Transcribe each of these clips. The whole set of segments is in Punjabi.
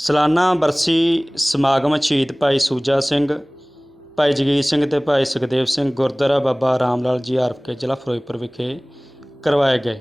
ਸਾਲਾਨਾ ਬਰਸੀ ਸਮਾਗਮ ਸ਼ਹੀਦ ਭਾਈ ਸੂਜਾ ਸਿੰਘ, ਭਾਈ ਜਗੀਰ ਸਿੰਘ ਤੇ ਭਾਈ ਸੁਖਦੇਵ ਸਿੰਘ ਗੁਰਦੁਆਰਾ ਬਾਬਾ ਰਾਮ ਲਾਲ ਜੀ ਆਰਫ ਕੇ ਜ਼ਿਲ੍ਹਾ ਫਿਰੋਜ਼ਪੁਰ ਵਿਖੇ ਕਰਵਾਏ ਗਏ।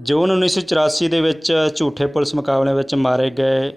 ਜੂਨ 1984 ਦੇ ਵਿੱਚ ਝੂਠੇ ਪੁਲਿਸ ਮੁਕਾਬਲੇ ਵਿੱਚ ਮਾਰੇ ਗਏ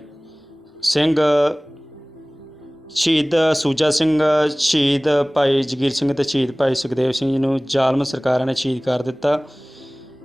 ਸਿੰਘ ਸ਼ਹੀਦ ਸੂਜਾ ਸਿੰਘ, ਸ਼ਹੀਦ ਭਾਈ ਜਗੀਰ ਸਿੰਘ ਤੇ ਸ਼ਹੀਦ ਭਾਈ ਸੁਖਦੇਵ ਸਿੰਘ ਜੀ ਨੂੰ ਜ਼ਾਲਮ ਸਰਕਾਰਾਂ ਨੇ ਸ਼ਹੀਦ ਕਰ ਦਿੱਤਾ।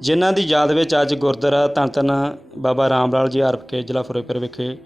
ਜਿਨ੍ਹਾਂ ਦੀ ਯਾਦ ਵਿੱਚ ਅੱਜ ਗੁਰਦੁਆਰਾ ਧੰਨ ਧੰਨ ਬਾਬਾ ਰਾਮ ਲਾਲ ਜੀ ਹਰਪ ਕੇ ਜ਼ਿਲ੍ਹਾ ਫਿਰੋਜ਼ਪੁਰ ਵਿਖੇ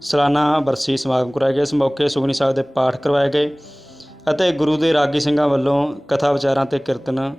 ਸਾਲਾਨਾ ਬਰਸੀ ਸਮਾਗਮ ਕਰਵਾਏ ਗਏ। ਇਸ ਮੌਕੇ ਸੁਖਨੀ ਸਾਹਿਬ ਦੇ ਪਾਠ ਕਰਵਾਏ ਗਏ ਅਤੇ ਗੁਰੂ ਦੇ ਰਾਗੀ ਸਿੰਘਾਂ ਵੱਲੋਂ ਕਥਾ ਵਿਚਾਰਾਂ ਤੇ ਕੀਰਤਨ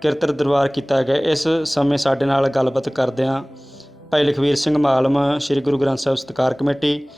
ਕੀਰਤਨ ਦਰਬਾਰ ਕੀਤਾ ਗਿਆ। ਇਸ ਸਮੇਂ ਸਾਡੇ ਨਾਲ ਗੱਲਬਾਤ ਕਰਦਿਆਂ ਭਾਈ ਲਖਵੀਰ ਸਿੰਘ ਮਾਲਮ, ਸ੍ਰੀ ਗੁਰੂ ਗ੍ਰੰਥ ਸਾਹਿਬ ਸਤਿਕਾਰ ਕਮੇਟੀ,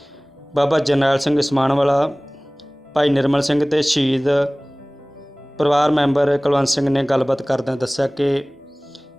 ਬਾਬਾ ਜਰਨੈਲ ਸਿੰਘ ਇਸਮਾਨ ਵਾਲਾ ਭਾਈ ਨਿਰਮਲ ਸਿੰਘ ਤੇ ਸ਼ਹੀਦ ਪਰਿਵਾਰ ਮੈਂਬਰ ਕੁਲਵੰਤ ਸਿੰਘ ਨੇ ਗੱਲਬਾਤ ਕਰਦਿਆਂ ਦੱਸਿਆ ਕਿ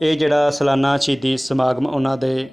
ਇਹ ਜਿਹੜਾ ਸਾਲਾਨਾ ਸ਼ਹੀਦੀ ਸਮਾਗਮ ਉਹਨਾਂ ਦੇ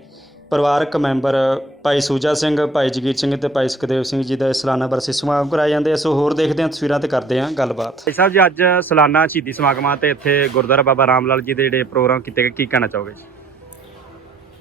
ਪਰਿਵਾਰਕ ਮੈਂਬਰ ਭਾਈ ਸੂਜਾ ਸਿੰਘ ਭਾਈ ਜਗੀਰ ਸਿੰਘ ਤੇ ਭਾਈ ਸੁਖਦੇਵ ਸਿੰਘ ਜੀ ਦਾ ਸਾਲਾਨਾ ਬਰਸੀ ਸਮਾਗਮ ਕਰਾਏ ਜਾਂਦੇ ਆ। ਸੋ ਹੋਰ ਦੇਖਦੇ ਹਾਂ ਤਸਵੀਰਾਂ ਤੇ ਕਰਦੇ ਹਾਂ ਗੱਲਬਾਤ। ਭਾਈ ਸਾਹਿਬ ਜੀ ਅੱਜ ਸਾਲਾਨਾ ਸ਼ਹੀਦੀ ਸਮਾਗਮਾਂ ਤੇ ਇੱਥੇ ਗੁਰਦੁਆਰਾ ਬਾਬਾ ਰਾਮ ਲਾਲ ਜੀ ਦੇ ਜਿਹੜੇ ਪ੍ਰੋਗਰਾਮ ਕੀਤੇ ਗਏ ਕੀ ਕਹਿਣਾ ਚਾਹੋਗੇ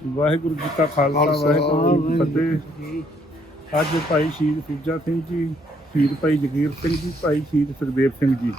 ਵਾਹਿਗੁਰੂ ਜੀ ਕਾ ਖਾਲਸਾ ਵਾਹਿਗੁਰੂ ਜੀ ਕੀ ਫਤਿਹ। ਅੱਜ ਭਾਈ ਸ਼ਹੀਦ ਸੂਜਾ ਸਿੰਘ ਜੀ ਸ਼ਹੀਦ ਭਾਈ ਜਗੀਰ ਸਿੰਘ ਜੀ ਭਾਈ ਸ਼ਹੀਦ ਸੁਖਦੇਵ ਸਿੰਘ ਜੀ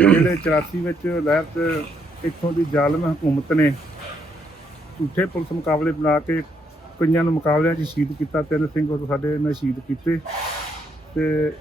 ਜਿਹੜੇ 84 ਵਿੱਚ ਲਹਿਰ ਇੱਥੋਂ ਦੀ ਜ਼ਾਲਮ ਹਕੂਮਤ ਨੇ ਝੂਠੇ ਪੁਲਿਸ ਮੁਕਾਬਲੇ ਬਣਾ ਕੇ ਕਈਆਂ ਨੂੰ ਮੁਕਾਬਲਿਆਂ 'ਚ ਸ਼ਹੀਦ ਕੀਤਾ ਤਿੰਨ ਸਿੰਘ ਉਹ ਸਾਡੇ ਨੇ ਸ਼ਹੀਦ ਕੀਤੇ ਤੇ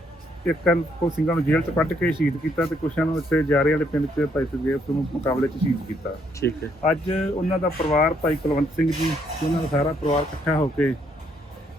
ਇੱਕ ਕੋ ਸਿੰਘਾਂ ਨੂੰ ਜੇਲ੍ਹ 'ਚ ਕੱਢ ਕੇ ਸ਼ਹੀਦ ਕੀਤਾ ਤੇ ਕੁਛਾਂ ਨੂੰ ਇੱਥੇ ਜਾਰੇ ਵਾਲੇ ਪਿੰਡ 'ਚ ਭਾਈ ਸੁਖਦੇਵ ਸਿੰਘ ਨੂੰ ਮੁਕਾਬਲੇ 'ਚ ਸ਼ਹੀਦ ਕੀਤਾ। ਠੀਕ ਹੈ। ਅੱਜ ਉਹਨਾਂ ਦਾ ਪਰਿਵਾਰ ਭਾਈ ਕੁਲਵੰਤ ਸਿੰਘ ਜੀ ਉਹਨਾਂ ਦਾ ਸਾਰਾ ਪਰਿਵਾਰ ਇਕੱਠਾ ਹੋ ਕੇ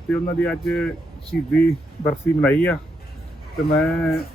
ਤੇ ਉਹਨਾਂ ਦੀ ਅੱਜ ਸ਼ਹੀਦੀ ਬਰਸੀ ਮਨਾਈ ਆ ਤੇ ਮੈਂ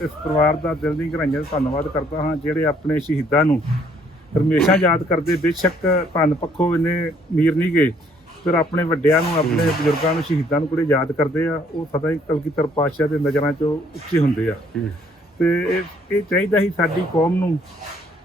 ਇਸ ਪਰਿਵਾਰ ਦਾ ਦਿਲ ਦੀ ਗਹਿਰਾਈਆਂ ਤੋਂ ਧੰਨਵਾਦ ਕਰਦਾ ਹਾਂ ਜਿਹੜੇ ਆਪਣੇ ਸ਼ਹੀਦਾਂ ਨੂੰ ਹਮੇਸ਼ਾ ਯਾਦ ਕਰਦੇ ਬੇਸ਼ੱਕ ਧਨ ਪੱਖੋਂ ਇਹਨੇ ਅਮੀਰ ਨਹੀਂ ਗਏ ਪਰ ਆਪਣੇ ਵੱਡਿਆਂ ਨੂੰ ਆਪਣੇ ਬਜ਼ੁਰਗਾਂ ਨੂੰ ਸ਼ਹੀਦਾਂ ਨੂੰ ਕਿਹੜੇ ਯਾਦ ਕਰਦੇ ਆ ਉਹ ਸਦਾ ਹੀ ਕਲਗੀਧਰ ਪਾਤਸ਼ਾਹ ਦੇ ਨਜ਼ਰਾਂ 'ਚੋਂ ਉੱਚੇ ਹੁੰਦੇ ਆ। ਤੇ ਇਹ ਇਹ ਚਾਹੀਦਾ ਸੀ ਸਾਡੀ ਕੌਮ ਨੂੰ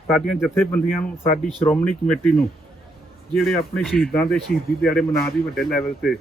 ਸਾਡੀਆਂ ਜਥੇਬੰਦੀਆਂ ਨੂੰ ਸਾਡੀ ਸ਼੍ਰੋਮਣੀ ਕਮੇਟੀ ਨੂੰ ਜਿਹੜੇ ਆਪਣੇ ਸ਼ਹੀਦਾਂ ਦੇ ਸ਼ਹੀਦੀ ਦਿਹਾੜੇ ਮਨਾ ਦੀ ਵੱਡੇ ਲੈਵਲ ਤੇ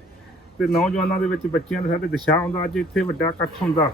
ਤੇ ਨੌਜਵਾਨਾਂ ਦੇ ਵਿੱਚ ਬੱਚਿਆਂ ਦੇ ਸਾਡੇ ਦਿਸ਼ਾ ਹੁੰਦਾ ਅੱਜ ਇੱਥੇ ਵੱਡਾ ਇਕੱਠ ਹੁੰਦਾ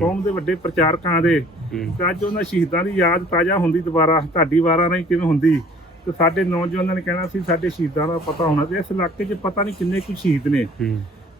ਕੌਮ ਦੇ ਵੱਡੇ ਪ੍ਰਚਾਰਕਾਂ ਦੇ। ਤੇ ਅੱਜ ਉਹਨਾਂ ਸ਼ਹੀਦਾਂ ਦੀ ਯਾਦ ਤਾਜ਼ਾ ਹੁੰਦੀ ਦੁਬਾਰਾ ਤੁਹਾਡੀ ਵਾਰਾਂ ਨਹੀਂ ਕਿਵੇਂ ਹੁੰਦੀ? ਤੇ ਸਾਡੇ ਨੌਜਵਾਨਾਂ ਨੇ ਕਹਿਣਾ ਸੀ ਸਾਡੇ ਸ਼ਹੀਦਾਂ ਦਾ ਪਤਾ ਹੋਣਾ ਤੇ ਇਸ ਇਲਾਕੇ 'ਚ ਪਤਾ ਨਹੀਂ ਕਿੰਨੇ ਕੁ ਸ਼ਹੀਦ ਨੇ।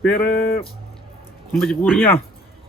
ਫਿਰ ਮਜਬੂਰੀਆਂ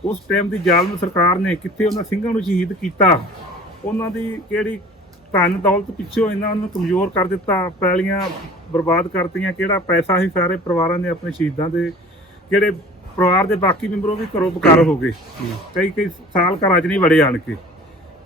ਉਸ ਟਾਈਮ ਦੀ ਜ਼ਾਲਮ ਸਰਕਾਰ ਨੇ ਕਿੱਥੇ ਉਹਨਾਂ ਸਿੰਘਾਂ ਨੂੰ ਸ਼ਹੀਦ ਕੀਤਾ ਉਹਨਾਂ ਦੀ ਕਿਹੜੀ ਧਨ ਦੌਲਤ ਪਿੱਛੋਂ ਇਹਨਾਂ ਨੂੰ ਕਮਜ਼ੋਰ ਕਰ ਦਿੱਤਾ, ਪੈਲੀਆਂ ਬਰਬਾਦ ਕਰਤੀਆਂ, ਕਿਹੜਾ ਪੈਸਾ ਸੀ ਸਾਰੇ ਪਰਿਵਾਰਾਂ ਨੇ ਆਪਣੇ ਸ਼ਹੀਦਾਂ ਦੇ, ਕਿਹੜੇ ਪਰਿਵਾਰ ਦੇ ਬਾਕੀ ਮੈਂਬਰੋਂ ਵੀ ਘਰੋਂ ਬਕਾਰ ਹੋ ਗਏ। ਕਈ ਕਈ ਸਾਲ ਘਰਾਂ 'ਚ ਨਹੀਂ ਵੜੇ ਆਣ ਕੇ।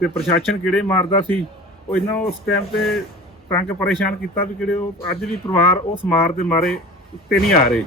ਤੇ ਪ੍ਰਸ਼ਾਸਨ ਕਿਹੜੇ ਮਾਰਦਾ ਸੀ, ਉਹ ਇਹਨਾਂ ਉਸ ਟਾਈਮ ਤੇ ਤੰਗ ਪਰੇਸ਼ਾਨ ਕੀਤਾ ਵੀ ਕਿਹੜੇ ਉਹ ਅੱਜ ਵੀ ਪਰਿਵਾਰ ਉਸ ਮਾਰ ਦੇ ਮਾਰੇ ਉੱਤੇ ਨਹੀਂ ਆ ਰਹੇ।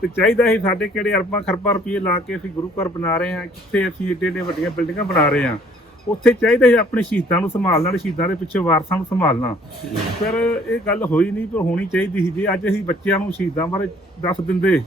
ਤੇ ਚਾਹੀਦਾ ਸੀ ਸਾਡੇ ਕਿਹੜੇ ਅਰਬਾਂ ਖਰਬਾਂ ਰੁਪਏ ਲਾ ਕੇ ਅਸੀਂ ਗੁਰੂ ਘਰ ਬਣਾ ਰਹੇ ਹਾਂ, ਕਿੱਥੇ ਅਸੀਂ ਏਡੇ ਏਡੇ ਵੱਡੀਆਂ ਬਿਲਡਿੰਗਾਂ ਬਣਾ ਰਹੇ ਹਾਂ। ਉੱਥੇ ਚਾਹੀਦਾ ਸੀ ਆਪਣੇ ਸ਼ਹੀਦਾਂ ਨੂੰ ਸੰਭਾਲਣਾ ਸ਼ਹੀਦਾਂ ਦੇ ਪਿੱਛੇ ਵਾਰਸਾਂ ਨੂੰ ਸੰਭਾਲਣਾ। ਪਰ ਇਹ ਗੱਲ ਹੋਈ ਨਹੀਂ ਪਰ ਹੋਣੀ ਚਾਹੀਦੀ ਸੀ ਜੇ। ਅੱਜ ਅਸੀਂ ਬੱਚਿਆਂ ਨੂੰ ਸ਼ਹੀਦਾਂ ਬਾਰੇ ਦੱਸ ਦਿੰਦੇ।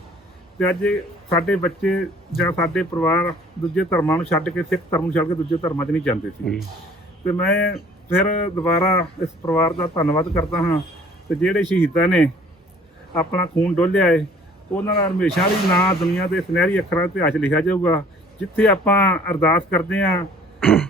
ਤੇ ਅੱਜ ਸਾਡੇ ਬੱਚੇ ਜਾਂ ਸਾਡੇ ਪਰਿਵਾਰ ਦੂਜੇ ਧਰਮਾਂ ਨੂੰ ਛੱਡ ਕੇ ਸਿੱਖ ਧਰਮ ਨੂੰ ਛੱਡ ਕੇ ਦੂਜੇ ਧਰਮਾਂ 'ਚ ਨਹੀਂ ਜਾਂਦੇ ਸੀ। ਤੇ ਮੈਂ ਫਿਰ ਦੁਬਾਰਾ ਇਸ ਪਰਿਵਾਰ ਦਾ ਧੰਨਵਾਦ ਕਰਦਾ ਹਾਂ। ਤੇ ਜਿਹੜੇ ਸ਼ਹੀਦਾਂ ਨੇ ਆਪਣਾ ਖੂਨ ਡੋਲਿਆ ਏ ਉਹਨਾਂ ਦਾ ਹਮੇਸ਼ਾ ਲਈ ਨਾਂ ਦੁਨੀਆ ਦੇ ਸੁਨਹਿਰੀ ਅੱਖਰਾਂ ਤੇ ਅੱਜ ਲਿਖਿਆ ਜਾਊਗਾ। ਜਿੱਥੇ ਆਪਾਂ ਅਰਦਾਸ ਕਰਦੇ ਹਾਂ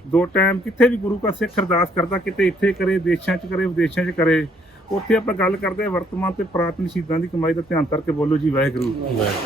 ਦੋ ਟਾਈਮ ਕਿੱਥੇ ਵੀ ਗੁਰੂ ਕਾ ਸਿੱਖ ਅਰਦਾਸ ਕਰਦਾ ਕਿਤੇ ਇੱਥੇ ਕਰੇ ਦੇਸ਼ਾਂ 'ਚ ਕਰੇ ਵਿਦੇਸ਼ਾਂ 'ਚ ਕਰੇ ਉੱਥੇ ਆਪਾਂ ਗੱਲ ਕਰਦੇ ਹਾਂ ਵਰਤਮਾਨ ਤੇ ਪ੍ਰਾਤਨ ਸ਼ਹੀਦਾਂ ਦੀ ਕਮਾਈ ਦਾ ਧਿਆਨ ਕਰਕੇ ਬੋਲੋ ਜੀ ਵਾਹਿਗੁਰੂ।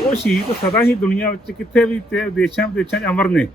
ਉਹ ਸ਼ਹੀਦ ਸਦਾ ਹੀ ਦੁਨੀਆ ਵਿੱਚ ਕਿੱਥੇ ਵੀ ਤੇ ਦੇਸ਼ਾਂ ਵਿਦੇਸ਼ਾਂ 'ਚ ਅਮਰ ਨੇ।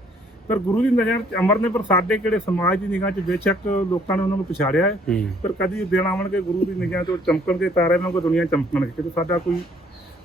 ਪਰ ਗੁਰੂ ਦੀ ਨਜ਼ਰ 'ਚ ਅਮਰ ਨੇ ਪਰ ਸਾਡੇ ਕਿਹੜੇ ਸਮਾਜ ਦੀ ਨਿਗਾਹ 'ਚ ਬੇਸ਼ੱਕ ਲੋਕਾਂ ਨੇ ਉਹਨਾਂ ਨੂੰ ਪਛਾੜਿਆ ਹੈ। ਪਰ ਕਦੀ ਦਿਨ ਆਉਣਗੇ ਗੁਰੂ ਦੀ ਨਿਗਾਹ ਤੋਂ ਚਮਕਣਗੇ ਤਾਰੇ ਵਾਂਗੂ ਦੁਨੀਆ ਚਮਕਣਗੇ। ਕਿਤੇ ਸਾਡਾ ਕੋਈ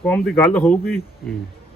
ਕੌਮ ਦੀ ਗੱਲ ਹੋਊਗੀ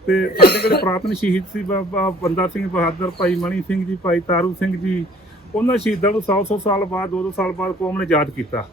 ਤੇ ਸਾਡੇ ਕੋਲ ਪ੍ਰਾਤਨ ਸ਼ਹੀਦ ਸੀ ਬਾਬਾ ਬੰਦਾ ਸਿੰਘ ਬਹਾਦਰ ਭਾਈ ਮਣੀ ਸਿੰਘ ਜੀ ਭਾਈ ਤਾਰੂ ਸਿੰਘ ਜੀ। ਉਹਨਾਂ ਸ਼ਹੀਦਾਂ ਨੂੰ 100-100 ਸਾਲ ਬਾਅਦ 2-2 ਸਾਲ ਬਾਅਦ ਕੌਮ ਨੇ ਯਾਦ ਕੀਤਾ।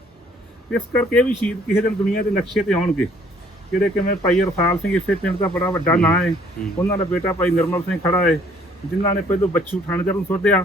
ਇਸ ਕਰਕੇ ਇਹ ਵੀ ਸ਼ਹੀਦ ਕਿਸੇ ਦਿਨ ਦੁਨੀਆ ਦੇ ਨਕਸ਼ੇ ਤੇ ਆਉਣਗੇ। ਜਿਹੜੇ ਕਿਵੇਂ ਭਾਈ ਰਸਾਲ ਸਿੰਘ ਇਸੇ ਪਿੰਡ ਦਾ ਬੜਾ ਵੱਡਾ ਨਾਂ ਹੈ। ਉਹਨਾਂ ਦਾ ਬੇਟਾ ਭਾਈ ਨਿਰਮਲ ਸਿੰਘ ਖੜਾ ਹੈ ਜਿਨ੍ਹਾਂ ਨੇ ਪਹਿਲੋਂ ਬੱਚੂ ਥਾਣੇਦਾਰ ਨੂੰ ਸੋਧਿਆ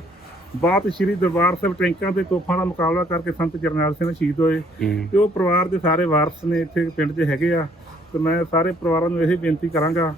ਬਾਅਦ ਸ੍ਰੀ ਦਰਬਾਰ ਸਾਹਿਬ ਟੈਂਕਾਂ ਤੇ ਤੋਪਾਂ ਦਾ ਮੁਕਾਬਲਾ ਕਰਕੇ ਸੰਤ ਜਰਨੈਲ ਸਿੰਘ ਸ਼ਹੀਦ ਹੋਏ। ਤੇ ਉਹ ਪਰਿਵਾਰ ਦੇ ਸਾਰੇ ਵਾਰਸ ਨੇ ਇੱਥੇ ਪਿੰਡ 'ਚ ਹੈਗੇ ਆ। ਤੇ ਮੈਂ ਸਾਰੇ ਪਰਿਵਾਰਾਂ ਨੂੰ ਇਹ ਬੇਨਤੀ ਕਰਾਂਗਾ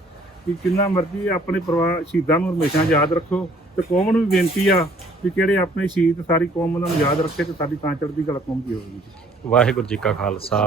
ਕਿ ਕਿੰਨਾ ਮਰਜ਼ੀ ਆਪਣੇ ਪਰਿਵਾਰ ਸ਼ਹੀਦਾਂ ਨੂੰ ਹਮੇਸ਼ਾ ਯਾਦ ਰੱਖੋ ਤੇ ਕੌਮ ਨੂੰ ਵੀ ਬੇਨਤੀ ਆ ਕਿ ਕਿਹੜੇ ਆਪਣੇ ਸ਼ਹੀਦ ਸਾਰੀ ਕੌਮ ਉਹਨਾਂ ਨੂੰ ਯਾਦ ਰੱਖੇ ਤੇ ਸਾਡੀ ਤਾਂ ਚੜ੍ਹਦੀ ਕਲਾ ਕੌਮ ਦੀ ਹੋਵੇਗੀ ਵਾਹਿਗੁਰੂ ਜੀ ਕਾ ਖਾਲਸਾ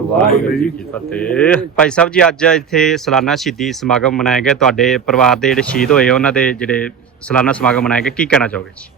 ਵਾਹਿਗੁਰੂ ਜੀ ਕੀ ਫਤਿਹ। ਭਾਈ ਸਾਹਿਬ ਜੀ ਅੱਜ ਇੱਥੇ ਸਾਲਾਨਾ ਸ਼ਹੀਦੀ ਸਮਾਗਮ ਮਨਾਇਆ ਗਿਆ। ਤੁਹਾਡੇ ਪਰਿਵਾਰ ਦੇ ਜਿਹੜੇ ਸ਼ਹੀਦ ਹੋਏ ਉਹਨਾਂ ਦੇ ਜਿਹੜੇ ਸਾਲਾਨਾ ਸਮਾਗਮ ਮਨਾਇਆ ਗਿਆ ਕੀ ਕਹਿਣਾ ਚਾਹੋਗੇ ਜੀ?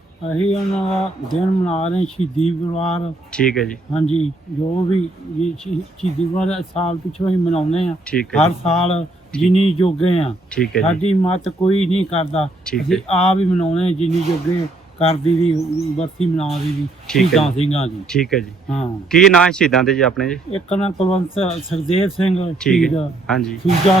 ਅਸੀਂ ਉਹਨਾਂ ਦਾ ਦਿਨ ਮਨਾ ਰਹੇ ਸ਼ਹੀਦੀ ਪਰਿਵਾਰ। ਠੀਕ ਹੈ ਜੀ। ਹਾਂਜੀ ਜੋ ਵੀ ਇਹ ਸ਼ਹੀ- ਸ਼ਹੀਦੀ ਪਰਿਵਾਰ ਸਾਲ ਪਿਛੋਂ ਹੀ ਮਨਾਉਂਦੇ ਆ ਠੀਕ ਹੈ ਹਰ ਸਾਲ ਜਿੰਨੀ ਜੋਗੇ ਆ। ਠੀਕ ਹੈ ਜੀ। ਸਾਡੀ ਮਤ ਕੋਈ ਨਹੀਂ ਕਰਦਾ। ਠੀਕ ਹੈ ਅਸੀਂ ਆਪ ਹੀ ਮਨਾਉਣੇ ਜਿੰਨੀ ਜੋਗੇ ਕਰਦੀ ਦੀ ਬਰਸੀ ਮਨਾ ਦੀ ਦੀ ਠੀਕ ਹੈ ਸ਼ਹੀਦਾਂ। ਸਿੰਘਾਂ ਦੀ। ਠੀਕ ਹੈ ਜੀ। ਹਾਂ। ਕੀ ਨਾਂ ਹੈ ਸ਼ਹੀਦਾਂ ਦੇ ਜੀ ਆਪਣੇ ਜੀ? ਇੱਕ ਨਾ ਕੁਲਵੰਤ ਸੁਖਦੇਵ ਸਿੰਘ ਠੀਕ ਸ਼ਹੀਦ ਹੈ ਹਾਂਜੀ। ਸੂਜਾ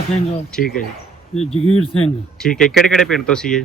ਸਿੰਘ ਠੀਕ ਹੈ ਜੀ। ਤੇ ਜਗੀਰ ਸਿੰਘ। ਠੀਕ ਹੈ ਕਿਹੜੇ ਕਿਹੜੇ ਪਿੰਡ ਤੋਂ ਸੀ ਇਹ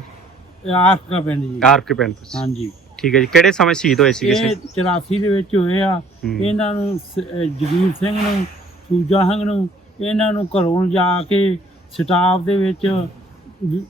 ਇਹ ਆਸਕਾ ਪਿੰਡ ਜੀ। ਆਰਕੇ ਪਿੰਡ ਤੋਂ ਸੀ। ਹਾਂਜੀ। ਠੀਕ ਹੈ ਜੀ ਕਿਹੜੇ ਸਮੇਂ ਸ਼ਹੀਦ ਹੋਏ ਸੀ ਇਹ ਕਿਸੇ 84 ਦੇ ਵਿੱਚ ਹੋਏ ਆ। ਹੂੰ। ਇਹਨਾਂ ਨੂੰ ਸ- ਅਹ ਜਗੀਰ ਸਿੰਘ ਨੂੰ ਸੂਜਾ ਸਿੰਘ ਨੂੰ ਇਹਨਾਂ ਨੂੰ ਘਰੋਂ ਜਾ ਕੇ ਸਟਾਫ ਦੇ ਵਿੱਚ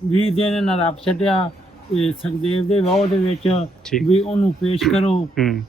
20 ਦਿਨ ਇਹਨਾਂ ਰੱਖ ਛੱਡਿਆ ਸੁਖਦੇਵ ਦੇ ਵਾਹ ਦੇ ਵਿੱਚ ਵੀ ਉਹਨੂੰ ਪੇਸ਼ ਕਰੋ।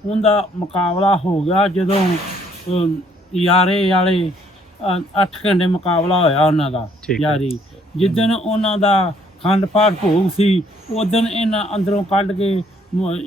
ਉਹਦਾ ਮੁਕਾਬਲਾ ਹੋ ਗਿਆ ਜਦੋਂ ਯਾਰੇ ਵਾਲੇ 8 ਘੰਟੇ ਮੁਕਾਬਲਾ ਹੋਇਆ ਉਹਨਾਂ ਦਾ। ਯਾਰੀ। ਜਿੱਦਣ ਉਹਨਾਂ ਦਾ ਖੰਡ ਪਾਠ ਭੋਗ ਸੀ ਉਦੋਂ ਇਹਨਾਂ ਅੰਦਰੋਂ ਕੱਢ ਕੇ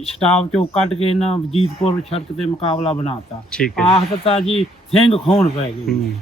ਸਟਾਫ ਚੋਂ ਕੱਢ ਕੇ ਇਹਨਾਂ ਵਜੀਦਪੁਰ ਸੜਕ ਤੇ ਮੁਕਾਬਲਾ ਬਣਾਤਾ। ਠੀਕ ਹੈ। ਆਖ ਦਿੱਤਾ ਜੀ ਸਿੰਘ ਖੋਣ ਪੈ ਗਏ।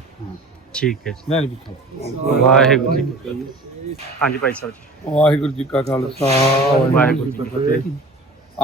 ਠੀਕ ਹੈ ਜੀ। ਵਾਹਿਗੁਰੂ ਜੀ ਕਾ ਖਾਲਸਾ। ਵਾਹਿਗੁਰੂ ਜੀ। ਹਾਂਜੀ ਭਾਈ ਸਾਹਿਬ ਜੀ। ਵਾਹਿਗੁਰੂ ਜੀ ਕਾ ਖਾਲਸਾ ਵਾਹਿਗੁਰੂ ਜੀ ਕੀ ਫਤਿਹ।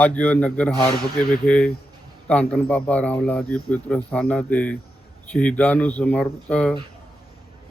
ਅੱਜ ਨਗਰ ਹਾਰਬਕੇ ਵਿਖੇ ਧੰਨ ਧੰਨ ਬਾਬਾ ਰਾਮ ਲਾਲ ਜੀ ਪਵਿੱਤਰ ਸਥਾਨਾਂ ਤੇ ਸ਼ਹੀਦਾਂ ਨੂੰ ਸਮਰਪਿਤ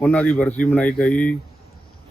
ਉਹਨਾਂ ਦੀ ਵਰਸੀ ਮਨਾਈ ਗਈ।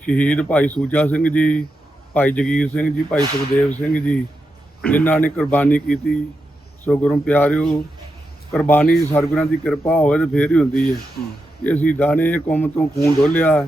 ਸ਼ਹੀਦ ਭਾਈ ਸੂਜਾ ਸਿੰਘ ਜੀ ਭਾਈ ਜਗੀਰ ਸਿੰਘ ਜੀ ਭਾਈ ਸੁਖਦੇਵ ਸਿੰਘ ਜੀ ਜਿਨ੍ਹਾਂ ਨੇ ਕੁਰਬਾਨੀ ਕੀਤੀ। ਸੋ ਗੁਰੂ ਪਿਆਰਿਓ ਕੁਰਬਾਨੀ ਸਰਗੁਰਾਂ ਦੀ ਕਿਰਪਾ ਹੋਵੇ ਤੇ ਫੇਰ ਹੀ ਹੁੰਦੀ ਹੈ। ਸ਼ਹੀਦਾਂ ਨੇ ਇਹ ਕੌਮ ਤੋਂ ਖੂਨ ਡੋਲਿਆ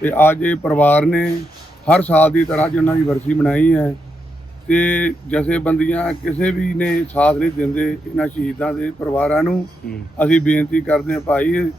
ਤੇ ਅੱਜ ਇਹ ਪਰਿਵਾਰ ਨੇ ਹਰ ਸਾਲ ਦੀ ਤਰ੍ਹਾਂ ਉਹਨਾਂ ਦੀ ਵਰਸੀ ਮਨਾਈ ਹੈ ਤੇ ਜਥੇਬੰਦੀਆਂ ਕਿਸੇ ਵੀ ਨੇ ਸਾਥ ਨਹੀਂ ਦਿੰਦੇ ਇਹਨਾਂ ਸ਼ਹੀਦਾਂ ਦੇ ਪਰਿਵਾਰਾਂ ਨੂੰ। ਅਸੀਂ ਬੇਨਤੀ ਕਰਦੇ ਹਾਂ ਭਾਈ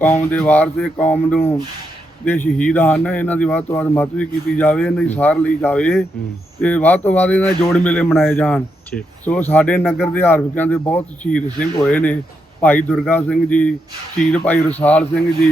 ਕੌਮ ਦੇ ਵਾਰ ਤੇ ਕੌਮ ਨੂੰ ਦੇ ਸ਼ਹੀਦ ਹਨ ਇਹਨਾਂ ਦੀ ਵੱਧ ਤੋਂ ਵੱਧ ਮਦਦ ਵੀ ਕੀਤੀ ਜਾਵੇ ਇਹਨਾਂ ਦੀ ਸਾਰ ਲਈ ਜਾਵੇ ਤੇ ਵੱਧ ਤੋਂ ਵੱਧ ਇਹਨਾਂ ਦੇ ਜੋੜ ਮੇਲੇ ਮਨਾਏ ਜਾਣ। ਸੋ ਸਾਡੇ ਨਗਰ ਦੇ ਹਾਰਵਿਕਾਂ ਦੇ ਬਹੁਤ ਸ਼ਹੀਦ ਸਿੰਘ ਹੋਏ ਨੇ। ਭਾਈ ਦੁਰਗਾ ਸਿੰਘ ਜੀ ਸ਼ਹੀਦ ਭਾਈ ਰਸਾਲ ਸਿੰਘ ਜੀ।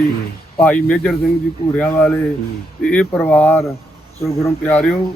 ਭਾਈ ਮੇਜਰ ਸਿੰਘ ਜੀ ਭੂਰਿਆਂ ਵਾਲੇ ਤੇ ਇਹ ਪਰਿਵਾਰ ਸੋ ਗੁਰੂ ਪਿਆਰਿਓ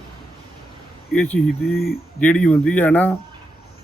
ਇਹ ਸ਼ਹੀਦੀ ਜਿਹੜੀ ਹੁੰਦੀ ਹੈ ਨਾ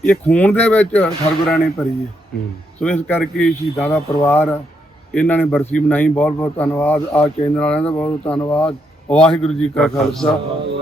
ਇਹ ਖੂਨ ਦੇ ਵਿੱਚ ਸਰਗੁਰਾਂ ਨੇ ਭਰੀ ਹੈ। ਸੋ ਇਸ ਕਰਕੇ ਸ਼ਹੀਦਾਂ ਦਾ ਪਰਿਵਾਰ ਇਹਨਾਂ ਨੇ ਬਰਸੀ ਮਨਾਈ ਬਹੁਤ ਬਹੁਤ ਧੰਨਵਾਦ। ਆ ਚੈਨਲ ਵਾਲਿਆਂ ਦਾ ਬਹੁਤ ਬਹੁਤ ਧੰਨਵਾਦ। ਵਾਹਿਗੁਰੂ ਜੀ ਕਾ ਖਾਲਸਾ।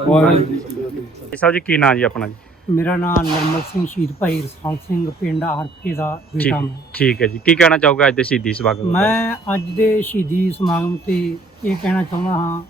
ਵਾਹਿਗੁਰੂ ਜੀ ਕੀ ਫਤਿਹ। ਭਾਈ ਸਾਹਿਬ ਜੀ ਕੀ ਨਾਂ ਜੀ ਆਪਣਾ ਜੀ? ਮੇਰਾ ਨਾਮ ਨਰਮਲ ਸਿੰਘ ਸ਼ਹੀਦ ਭਾਈ ਰਸਾਲ ਸਿੰਘ ਪਿੰਡ ਹਰਪੇ ਦਾ ਠੀਕ ਬੇਟਾ ਮੈਂ। ਠੀਕ ਹੈ ਜੀ। ਕੀ ਕਹਿਣਾ ਚਾਹੋਗੇ ਅੱਜ ਦੇ ਸ਼ਹੀਦੀ ਸਮਾਗਮ ਬਾਰੇ? ਮੈਂ ਅੱਜ ਦੇ ਸ਼ਹੀਦੀ ਸਮਾਗਮ ਤੇ ਇਹ ਕਹਿਣਾ ਚਾਹੁੰਦਾ ਹਾਂ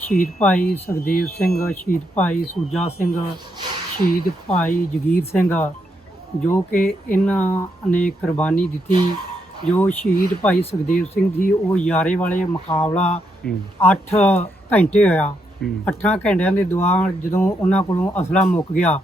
ਸ਼ਹੀਦ ਭਾਈ ਸੁਖਦੇਵ ਸਿੰਘ ਸ਼ਹੀਦ ਭਾਈ ਸੂਜਾ ਸਿੰਘ ਸ਼ਹੀਦ ਭਾਈ ਜਗੀਰ ਸਿੰਘ ਜੋ ਕਿ ਇਹਨਾਂ ਨੇ ਕੁਰਬਾਨੀ ਦਿੱਤੀ। ਜੋ ਸ਼ਹੀਦ ਭਾਈ ਸੁਖਦੇਵ ਸਿੰਘ ਜੀ ਉਹ ਯਾਰੇ ਵਾਲੇ ਮੁਕਾਬਲਾ ਹੂੰ। 8 ਘੰਟੇ ਹੋਇਆ। ਹੂੰ। ਅੱਠਾਂ ਘੰਟਿਆਂ ਦੇ ਦੌਰਾਨ ਜਦੋਂ ਉਹਨਾਂ ਕੋਲੋਂ ਅਸਲਾ ਮੁੱਕ ਗਿਆ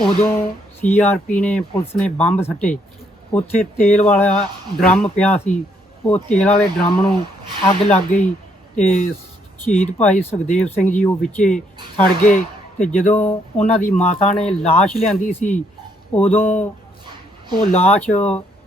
ਉਦੋਂ ਸੀਆਰਪੀ ਨੇ, ਪੁਲਿਸ ਨੇ ਬੰਬ ਸੱਟੇ। ਉੱਥੇ ਤੇਲ ਵਾਲਾ ਡਰਮ ਪਿਆ ਸੀ। ਉਹ ਤੇਲ ਵਾਲੇ ਡਰਮ ਨੂੰ ਅੱਗ ਲੱਗ ਗਈ ਤੇ ਸ਼ਹੀਦ ਭਾਈ ਸੁਖਦੇਵ ਸਿੰਘ ਜੀ ਉਹ ਵਿੱਚੇ ਸੜ ਗਏ ਤੇ ਜਦੋਂ ਉਹਨਾਂ ਦੀ ਮਾਤਾ ਨੇ ਲਾਸ਼ ਲਿਆਂਦੀ ਸੀ, ਉਦੋਂ ਉਹ ਲਾਸ਼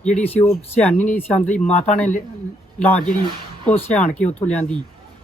ਜਿਹੜੀ ਸੀ ਉਹ ਸਿਆਣੀ ਨਹੀਂ ਸਿਆਂਦੀ ਮਾਤਾ ਨੇ ਲਿ- ਲਾਸ਼ ਜਿਹੜੀ ਉਹ ਸਿਆਣ ਕੇ ਉੱਥੋਂ ਲਿਆਂਦੀ।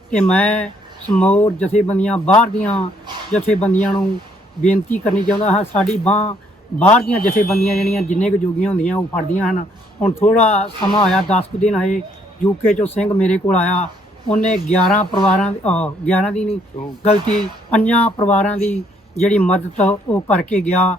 ਤੇ ਮੈਂ ਸਮੋਰ ਜਥੇਬੰਦੀਆਂ, ਬਾਹਰ ਦੀਆਂ ਜਥੇਬੰਦੀਆਂ ਨੂੰ ਬੇਨਤੀ ਕਰਨੀ ਚਾਹੁੰਦਾ ਹਾਂ, ਸਾਡੀ ਬਾਹ, ਬਾਹਰ ਦੀਆਂ ਜਥੇਬੰਦੀਆਂ ਜਿਹੜੀਆਂ ਜਿੰਨੇ ਕੁ ਜੋਗੀਆਂ ਹੁੰਦੀਆਂ ਉਹ ਫੜਦੀਆਂ ਹਨ। ਹੁਣ ਥੋੜਾ ਸਮਾਂ ਹੋਇਆ 10 ਕੁ ਦਿਨ ਆਏ ਯੂਕੇ ਚੋਂ ਸਿੰਘ ਮੇਰੇ ਕੋਲ ਆਇਆ। ਉਹਨੇ 11 ਪਰਿਵਾਰਾਂ ਦੀ- 11 ਦੀ ਨਹੀਂ, ਗਲਤੀ ਪੰਜਾਂ ਪਰਿਵਾਰਾਂ ਦੀ ਜਿਹੜੀ ਮਦਦ ਉਹ ਕਰਕੇ ਗਿਆ।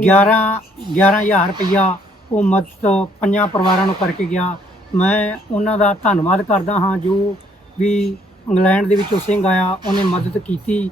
11 11000 ਰੁਪਇਆ ਉਹ ਮਦਦ ਪੰਜਾਂ ਪਰਿਵਾਰਾਂ ਨੂੰ ਕਰਕੇ ਗਿਆ। ਮੈਂ ਉਹਨਾਂ ਦਾ ਧੰਨਵਾਦ ਕਰਦਾ ਹਾਂ ਜੋ ਵੀ ਇੰਗਲੈਂਡ ਦੇ ਵਿੱਚੋਂ ਸਿੰਘ ਆਇਆ, ਉਹਨੇ ਮਦਦ ਕੀਤੀ।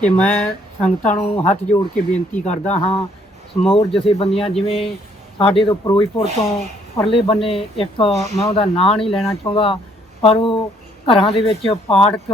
ਤੇ ਮੈਂ ਸੰਗਤਾਂ ਨੂੰ ਹੱਥ ਜੋੜ ਕੇ ਬੇਨਤੀ ਕਰਦਾ ਹਾਂ, ਸਮੌਰ ਜਥੇਬੰਦੀਆਂ ਜਿਵੇਂ ਸਾਡੇ ਤੋਂ ਫਿਰੋਜ਼ਪੁਰ ਤੋਂ ਪਰਲੇ ਬੰਨੇ ਇੱਕ ਮੈਂ ਉਹਦਾ ਨਾਂ ਨਹੀਂ ਲੈਣਾ ਚਾਹੁੰਦਾ, ਪਰ ਉਹ ਘਰਾਂ ਦੇ ਵਿੱਚ ਪਾਠਕ,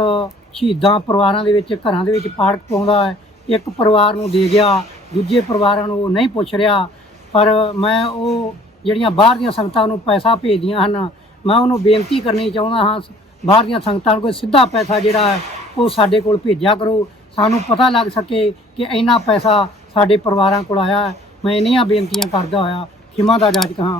ਸ਼ਹੀਦਾਂ ਪਰਿਵਾਰਾਂ ਦੇ ਵਿੱਚ ਘਰਾਂ ਦੇ ਵਿੱਚ ਪਾਠਕ ਪਾਉਂਦਾ ਹੈ, ਇੱਕ ਪਰਿਵਾਰ ਨੂੰ ਦੇ ਗਿਆ, ਦੂਜੇ ਪਰਿਵਾਰਾਂ ਨੂੰ ਉਹ ਨਹੀਂ ਪੁੱਛ ਰਿਹਾ, ਪਰ ਮੈਂ ਉਹ ਜਿਹੜੀਆਂ ਬਾਹਰ ਦੀਆਂ ਸੰਗਤਾਂ ਨੂੰ ਪੈਸਾ ਭੇਜਦੀਆਂ ਹਨ, ਮੈਂ ਉਹਨੂੰ ਬੇਨਤੀ ਕਰਨੀ ਚਾਹੁੰਦਾ ਹਾਂ, ਬਾਹਰ ਦੀਆਂ ਸੰਗਤਾਂ ਨੂੰ ਕੋਈ ਸਿੱਧਾ ਪੈਸਾ ਜਿਹੜਾ ਉਹ ਸਾਡੇ ਕੋਲ ਭੇਜਿਆ ਕਰੋ ਸਾਨੂੰ ਪਤਾ ਲੱਗ ਸਕੇ ਕਿ ਇੰਨਾ ਪੈਸਾ ਸਾਡੇ ਪਰਿਵਾਰਾਂ ਕੋਲ ਆਇਆ ਹੈ। ਮੈਂ ਇੰਨੀਆਂ ਬੇਨਤੀਆਂ ਕਰਦਾ ਹੋਇਆ, ਖਿਮਾ ਦਾ ਜਾਚ ਕਹਾਂ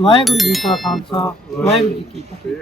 ਵਾਹਿਗੁਰੂ ਜੀ ਕਾ ਖਾਲਸਾ, ਵਾਹਿਗੁਰੂ ਜੀ ਕੀ ਫਤਿਹ